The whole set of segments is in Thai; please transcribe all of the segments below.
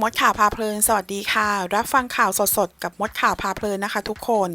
มดข่าวพาเพลิน สวัสดีค่ะ รับฟังข่าวสดๆ กับมดข่าวพาเพลินนะคะทุกคน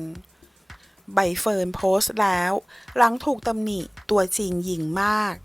ใบเฟิร์นโพสต์แล้ว หลังถูกตำหนิตัวจริงหญิงมาก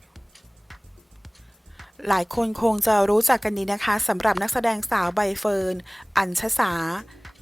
หลายคนคงจะรู้จักกันดีนะคะสำหรับนักแสดงสาวใบเฟิร์น อัญชสา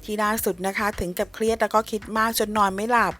ที่ล่าสุดนะคะถึงกับเครียดแล้วก็คิดมากจนนอนไม่หลับ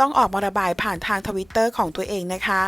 ต้องออกมาระบายผ่านทางทวิตเตอร์ของตัวเองนะคะ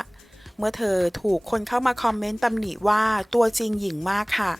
เมื่อเธอถูกคนเข้ามาคอมเมนต์ตำหนิว่าตัวจริงหญิงมากค่ะ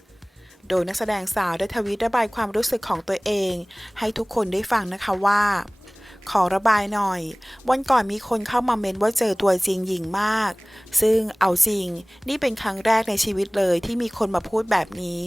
โดยนักแสดงสาวได้ทวิตระบายความรู้สึกของตัวเอง ให้ทุกคนได้ฟังนะคะว่า ขอระบายหน่อย วันก่อนมีคนเข้ามาเมนว่าเจอตัวจริงหญิงมาก ซึ่งเอาจริง นี่เป็นครั้งแรกในชีวิตเลยที่มีคนมาพูดแบบนี้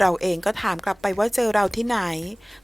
เราเองก็ถามกลับไปว่าเจอเราที่ไหน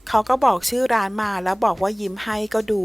เขาก็บอกชื่อร้านมาแล้วบอกว่ายิ้มให้ก็ดู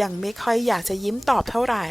ยังไม่ค่อยอยากจะยิ้มตอบเท่าไหร่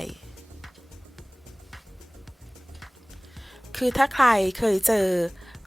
คือถ้าใครเคยเจอ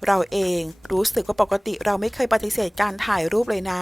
เราเองรู้สึกว่าปกติเราไม่เคยปฏิเสธการถ่ายรูปเลยนะ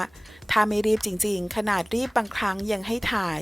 ถ้าไม่รีบจริง ๆ ขนาดรีบบางครั้งยังให้ถ่าย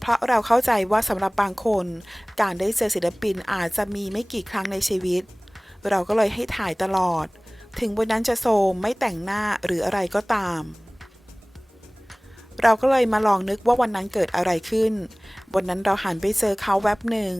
เพราะเราเข้าใจว่าสำหรับบางคน การได้เจอศิลปินอาจจะมีไม่กี่ครั้งในชีวิต เราก็เลยให้ถ่ายตลอด ถึงวันนั้นจะโซมไม่แต่งหน้าหรืออะไรก็ตาม เราก็เลยมาลองนึกว่าวันนั้นเกิดอะไรขึ้น วันนั้นเราหันไปเจอเขาแวบหนึ่ง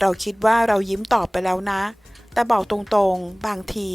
เราคิดว่าเรายิ้มตอบไปแล้วนะ แต่บอกตรงๆ บางที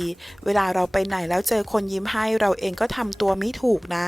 เวลาเราไปไหนแล้วเจอคนยิ้มให้เราเองก็ทำตัวไม่ถูกนะ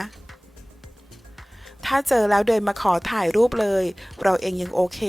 ถ้าเจอแล้วเดินมาขอถ่ายรูปเลย เราเองยังโอเค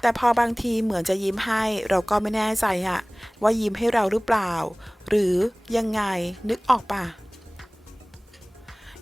แต่พอบางทีเหมือนจะยิ้มให้เราก็ไม่แน่ใจอะว่ายิ้มให้เราหรือเปล่า หรือยังไงนึกออกปะ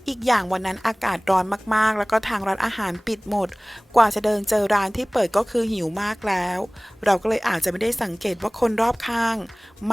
อีกอย่างวันนั้นอากาศร้อนมากๆ แล้วก็ทางร้านอาหารปิดหมด กว่าจะเดินเจอร้านที่เปิดก็คือหิวมากแล้ว เราก็เลยอาจจะไม่ได้สังเกตว่าคนรอบข้าง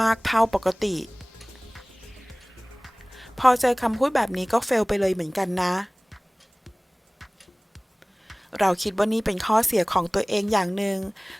มากเท่าปกติ พอเจอคำพูดแบบนี้ก็เฟลไปเลยเหมือนกันนะเราคิดว่านี่เป็นข้อเสียของตัวเองอย่างหนึ่ง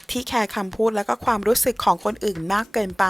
ที่แคร์คำพูดแล้วก็ความรู้สึกของคนอื่นมากเกินไป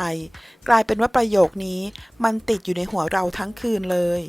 กลายเป็นว่าประโยคนี้มันติดอยู่ในหัวเราทั้งคืนเลย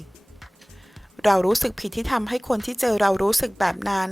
เรารู้สึกผิดที่ทำให้คนที่เจอเรารู้สึกแบบนั้น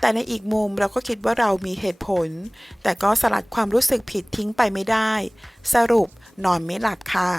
แต่ในอีกมุมเราก็คิดว่าเรามีเหตุผล แต่ก็สลัดความรู้สึกผิดทิ้งไปไม่ได้ สรุปนอนไม่หลับค่ะ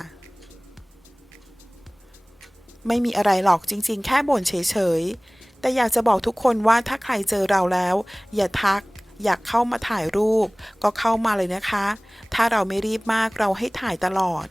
ไม่มีอะไรหรอกจริง ๆ แค่บ่นเฉยๆ แต่อยากจะบอกทุกคนว่าถ้าใครเจอเราแล้ว อย่าทัก อยากเข้ามาถ่ายรูป ก็เข้ามาเลยนะคะ ถ้าเราไม่รีบมากเราให้ถ่ายตลอด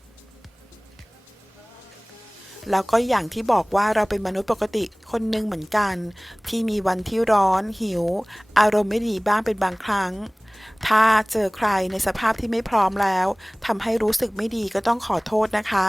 แล้วก็อย่างที่บอกว่าเราเป็นมนุษย์ปกติคนหนึ่งเหมือนกัน ที่มีวันที่ร้อน หิว อารมณ์ไม่ดีบ้างเป็นบางครั้ง ถ้าเจอใครในสภาพที่ไม่พร้อมแล้วทำให้รู้สึกไม่ดีก็ต้องขอโทษนะคะ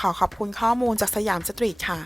ขอขอบคุณข้อมูลจากสยามสตรีทค่ะ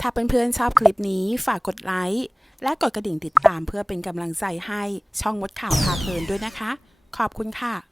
ถ้าเพื่อนๆชอบคลิปนี้ฝากกดไลค์และกดกระดิ่งติดตามเพื่อเป็นกำลังใจให้ช่องมดข่าวพาเพลินด้วยนะคะ ขอบคุณค่ะ